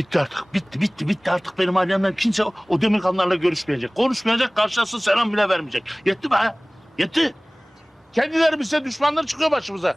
Bitti artık. Bitti, bitti, bitti artık benim ailemden kimse o, o Demirkanlarla görüşmeyecek. Konuşmayacak, karşılasın selam bile vermeyecek. Yetti be ha. Yetti. Kendileri bize düşmanlar çıkıyor başımıza.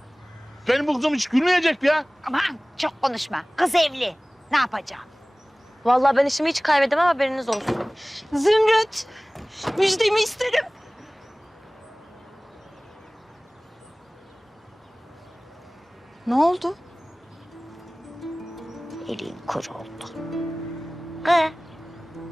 Benim bu kızım hiç gülmeyecek ya. Aman çok konuşma. Kız evli. Ne yapacağım? Vallahi ben işimi hiç kaybedemem haberiniz olsun. Zümrüt. Müjdemi isterim. Ne oldu? Elin kur oldu. Kız.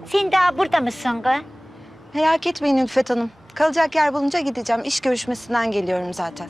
Sen daha burada mısın kız? Merak etmeyin Ülfet Hanım. Kalacak yer bulunca gideceğim. İş görüşmesinden geliyorum zaten.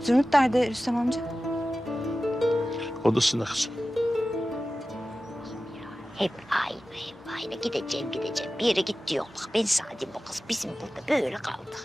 Zümrüt nerede Rüstem amca? Odasında kızım. Hep aynı, hep aynı. Gideceğim, gideceğim. Bir yere git diyorlar. Ben sadece bu kız bizim burada böyle kaldı.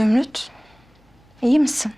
Zümrüt, iyi misin?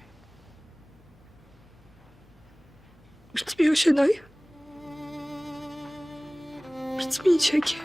Bitmiyor Şenay. Bitmeyecek.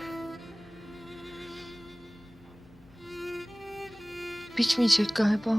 Bitmeyecek galiba.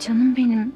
Canım benim.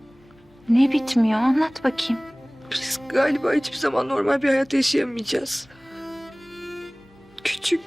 Ne bitmiyor? Anlat bakayım. Biz galiba hiçbir zaman normal bir hayat yaşayamayacağız. Küçük,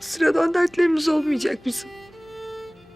sıradan dertlerimiz olmayacak bizim.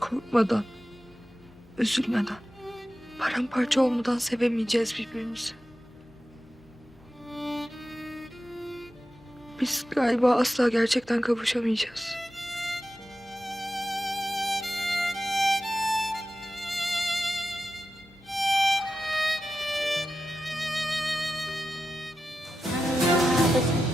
Korkmadan, üzülmeden, paramparça olmadan sevemeyeceğiz birbirimizi. Biz galiba asla gerçekten kavuşamayacağız.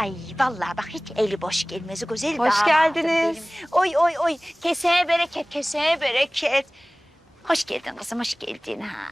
Ay vallahi bak hiç eli boş gelmez. Güzel Hoş damadım geldiniz. benim. Oy oy oy. Keseye bereket, keseye bereket. Hoş geldin kızım, hoş geldin ha.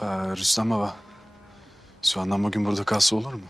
Ee, Rüstem baba. Süvandan bugün burada kalsa olur mu?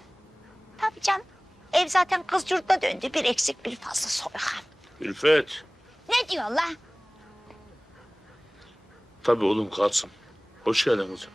Tabii canım. Ev zaten kız yurda döndü. Bir eksik bir fazla soykan. Ülfet. Ne diyor la? Tabii oğlum kalsın. Hoş geldin kızım.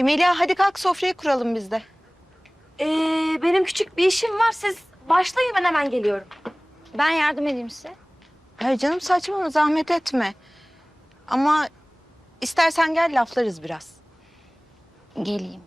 Emilia hadi kalk sofrayı kuralım biz de. Ee, benim küçük bir işim var. Siz başlayın ben hemen geliyorum. Ben yardım edeyim size. Hayır canım saçmalama zahmet etme. Ama istersen gel laflarız biraz. Geleyim.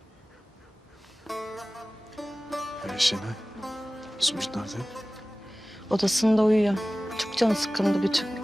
Şenay. Zümrüt nerede? Odasında uyuyor. Çok canı sıkkındı bütün gün.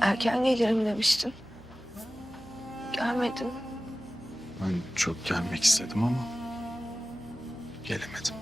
Erken gelirim demiştin. Gelmedin. Ben çok gelmek istedim ama gelemedim.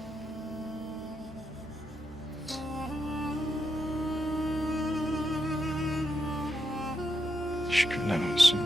Şükürler olsun.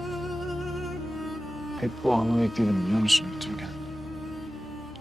Hep bu anı bekledim biliyor musun bütün gün?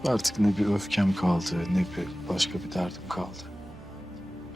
Artık ne bir öfkem kaldı, ne bir başka bir derdim kaldı.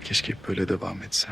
Keşke hep böyle devam etse.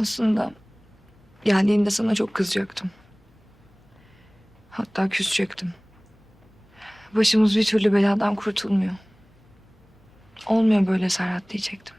Aslında geldiğinde sana çok kızacaktım. Hatta küsecektim. Başımız bir türlü beladan kurtulmuyor. Olmuyor böyle Serhat diyecektim.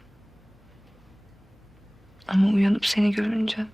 Ama uyanıp seni görünce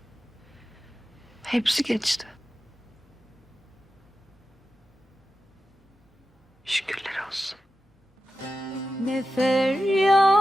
hepsi geçti. Şükürler olsun. Ne feryat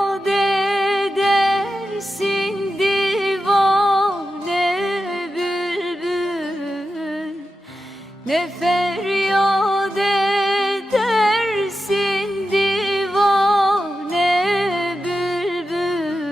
Ne feryat edersin divane bülbül?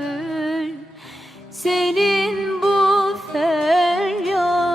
Senin bu feryadın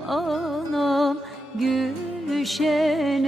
anam gülşene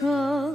go.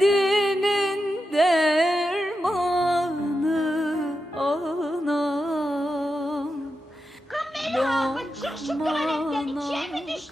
Derdimin dermanı anam Lokmana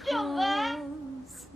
kalsın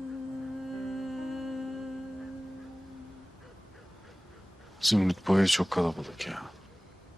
Zümrüt bu ev çok kalabalık ya.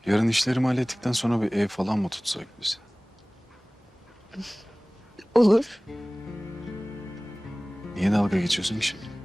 Yarın işlerimi hallettikten sonra bir ev falan mı tutsak biz? Olur. Niye dalga geçiyorsun ki şimdi?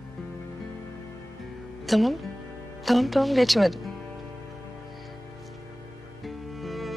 Tamam. Tamam tamam geçmedim.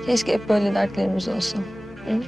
Keşke hep böyle dertlerimiz olsa. Hı?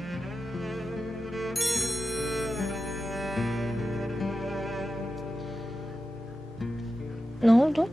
Ne oldu?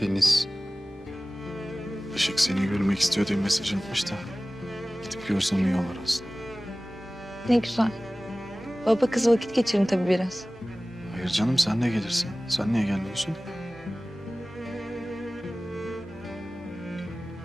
Deniz. Işık seni görmek istiyor diye mesaj atmış da. Gidip görsem iyi olur aslında. Ne güzel. Baba kız vakit geçirin tabii biraz. Hayır canım sen de gelirsin. Sen niye gelmiyorsun?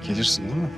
Gelirsin değil mi?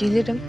Gelirim.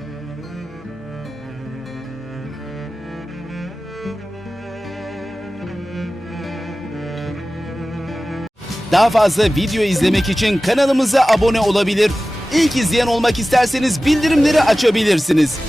Daha fazla video izlemek için kanalımıza abone olabilir. İlk izleyen olmak isterseniz bildirimleri açabilirsiniz.